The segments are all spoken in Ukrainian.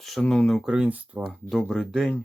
Шановне українство, добрий день.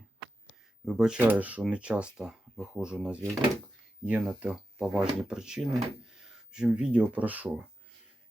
Вибачаю, що не часто виходжу на зв'язок. Є на те поважні причини. Общем, відео про що?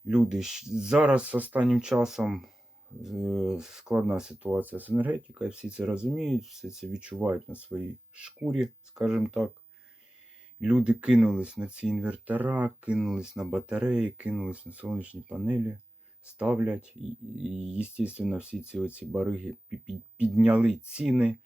Люди, зараз останнім часом е, складна ситуація з енергетикою, всі це розуміють, всі це відчувають на своїй шкурі, скажімо так. Люди кинулись на ці інвертора, кинулись на батареї, кинулись на сонячні панелі, ставлять. І, звісно, всі ці оці бариги пі- пі- підняли ціни.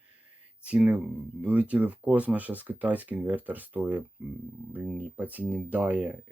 Ціни летіли в космос, зараз китайський інвертор стоїть, блін, по ціні дає.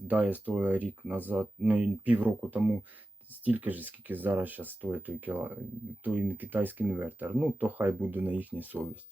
Дає стоїть рік назад, ну півроку тому стільки ж, скільки зараз щас стоїть той, кіла, той китайський інвертор. Ну, то хай буде на їхній совість.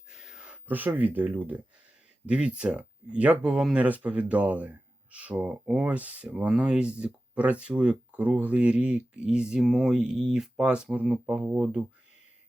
Про що відео, люди? Дивіться, як би вам не розповідали, що ось воно і з- працює круглий рік, і зимою, і в пасмурну погоду.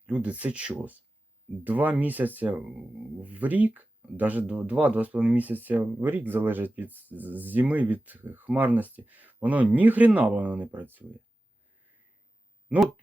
Люди, це чос. Два місяці в рік, навіть два-два з половиною місяця в рік залежить від зими, від хмарності. Воно ні хрена воно не працює. Ну,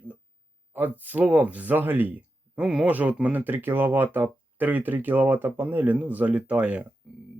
от слова взагалі. Ну, може, от мене 3 кВт, 3-3 кВт панелі, ну, залітає.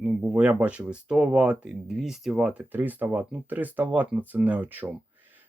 Ну, бо я бачив і 100 Вт, і 200 Вт, і 300 Вт. Ну, 300 Вт, ну це не о чому.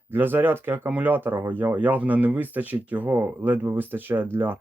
Для зарядки акумулятора явно не вистачить, його ледве вистачає для,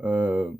е,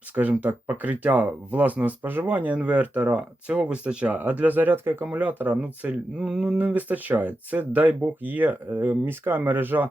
скажімо так, покриття власного споживання інвертора. Цього вистачає. А для зарядки акумулятора ну, це ну, ну, не вистачає. Це, дай Бог, є е, міська мережа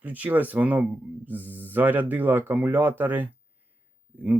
включилась, воно зарядило акумулятори,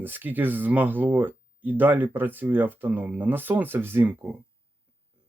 скільки змогло, і далі працює автономно. На сонце взимку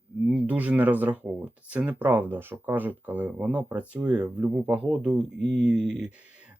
дуже не розраховувати. Це неправда, що кажуть, коли воно працює в будь-яку погоду і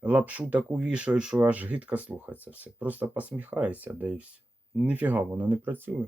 лапшу таку вішають, що аж гидко слухається все. Просто посміхається, да і все. Ніфіга воно не працює.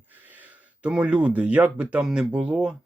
Тому люди, як би там не було,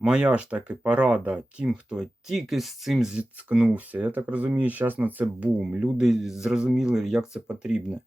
моя ж таки порада тим, хто тільки з цим зіткнувся. Я так розумію, зараз на це бум. Люди зрозуміли, як це потрібно.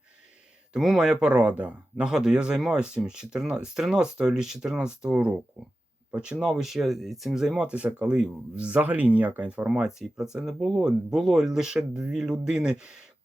Тому моя порада. Нагадую, я займаюся з 14 з 13 або з 14 року. Починав ще цим займатися, коли взагалі ніякої інформації про це не було. Було лише дві людини,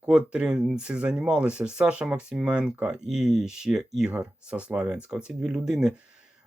котрі цим займалися: Саша Максименко і ще Ігор Сославянська. Оці дві людини,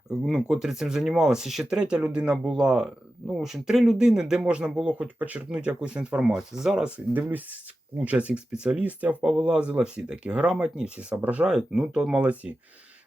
ну, котрі цим займалися. Ще третя людина була. Ну, в общем, три людини, де можна було хоч почерпнути якусь інформацію. Зараз дивлюсь, куча цих спеціалістів повилазила, всі такі грамотні, всі соображають, ну то молодці.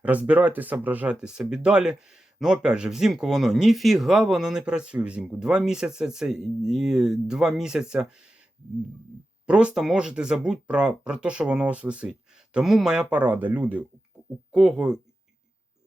Розбирайтесь, соображайте собі далі. Ну, опять же, взимку воно ніфіга воно не працює взимку. Два місяці це і два місяці просто можете забути про, про те, що воно вас висить. Тому моя порада, люди, у кого,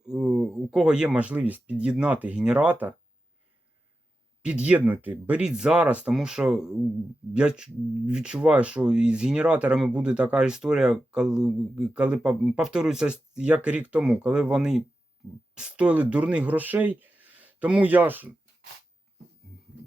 у кого є можливість під'єднати генератор, під'єднуйте, беріть зараз, тому що я відчуваю, що з генераторами буде така історія, коли, коли повторюється як рік тому, коли вони стоїли дурних грошей. Тому я ж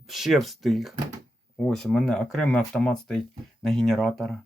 ще встиг. Ось у мене окремий автомат стоїть на генератора.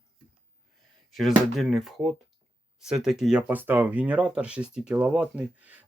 Через віддільний вход. Все-таки я поставив генератор 6 кВт,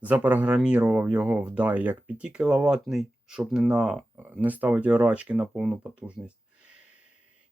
запрограмував його в DAI як 5 кВт, щоб не, на, не ставити рачки на повну потужність.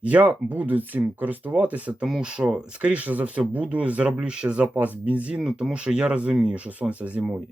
Я буду цим користуватися, тому що, скоріше за все, буду зроблю ще запас бензину, тому що я розумію, що сонце зимою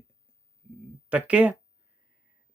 таке.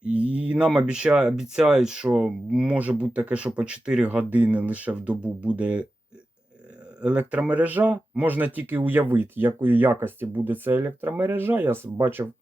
І нам обіцяють, що може бути таке, що по 4 години лише в добу буде електромережа. Можна тільки уявити, якої якості буде ця електромережа. Я бачив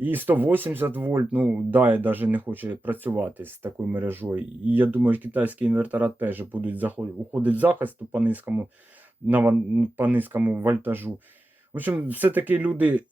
і 180 вольт, ну да, я навіть не хочу працювати з такою мережою. І я думаю, китайські інвертора теж будуть уходити в захист по низькому, наван- по низькому вольтажу. В общем, все-таки люди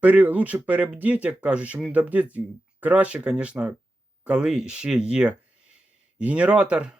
пере, лучше перебдіть, як кажуть, чим не добдіть. Краще, звісно, коли ще є генератор.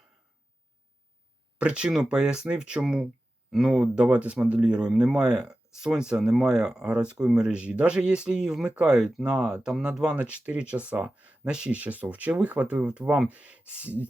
Причину пояснив, чому. Ну, давайте смоделюємо. Немає сонця, немає городської мережі. Навіть якщо її вмикають на, там, на 2-4 часа, на 6 часов, чи вихватить вам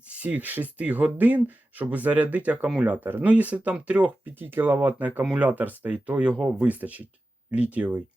цих 6 годин, щоб зарядити акумулятор. Ну, якщо там 3-5 кВт акумулятор стоїть, то його вистачить літієвий.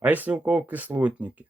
А якщо у кого кислотники?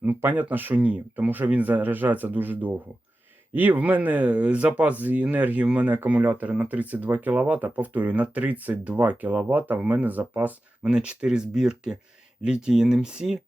Ну, понятно, що ні, тому що він заряджається дуже довго. І в мене запас енергії, в мене акумулятори на 32 кВт. Повторюю, на 32 кВт в мене запас, в мене 4 збірки літій NMC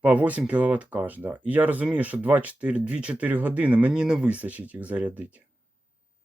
по 8 кВт кожна. І я розумію, що 2-4 години мені не вистачить їх зарядити.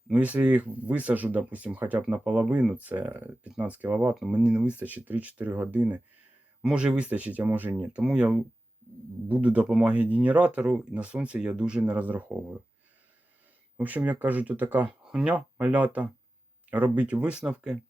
Ну, якщо я їх висажу, допустим, хоча б наполовину, це 15 кВт, ну мені не вистачить 3-4 години. Може вистачить, а може ні. Тому я буду допомагати генератору, і на сонце я дуже не розраховую. В общем, як кажуть, отака хуйня малята. Робіть висновки.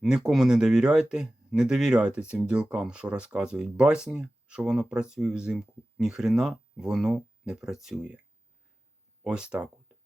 Нікому не довіряйте. Не довіряйте цим ділкам, що розказують басні, що воно працює взимку. Ніхрена воно не працює. Ось так от.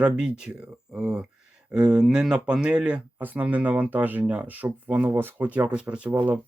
Робіть е, не на панелі основне навантаження, щоб воно у вас хоч якось працювало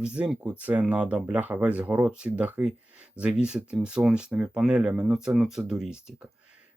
взимку. Це треба, бляха, весь город, всі дахи завісити сонячними панелями. Ну це, ну це дурістика.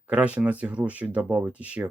Краще на ці гроші додати ще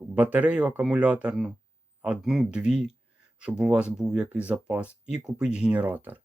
батарею акумуляторну, одну-дві, щоб у вас був якийсь запас, і купити генератор.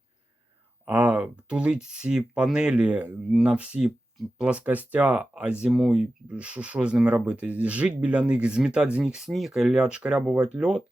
А тулить ці панелі на всі плоскостя, а зимою що, що з ними робити? Жити біля них, змітати з них сніг, або відшкарябувати льод.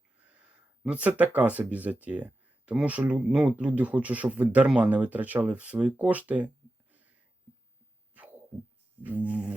Ну, це така собі затія. Тому що ну, люди хочуть, щоб ви дарма не витрачали свої кошти.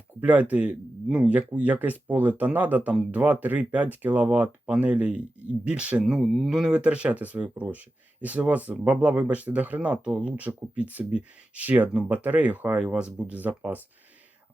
Купляйте ну, яку, якесь поле та надо, там 2, 3, 5 кВт панелей і більше, ну, ну не витрачайте свої гроші. Якщо у вас бабла, вибачте, до хрена, то лучше купіть собі ще одну батарею, хай у вас буде запас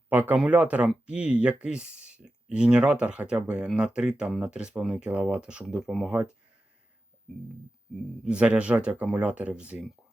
по акумуляторам і якийсь генератор хоча б на 3, там, на 3,5 кВт, щоб допомагати заряджати акумулятори взимку.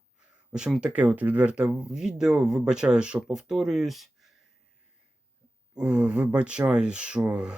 В общем, таке от відверте відео. Вибачаю, що повторююсь. Е, Вибачаю, що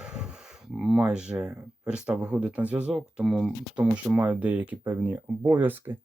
майже перестав виходити на зв'язок, тому, тому що маю деякі певні обов'язки.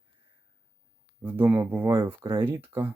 Вдома буваю вкрай рідко.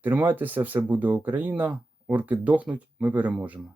Тримайтеся, все буде Україна. Орки дохнуть, ми переможемо.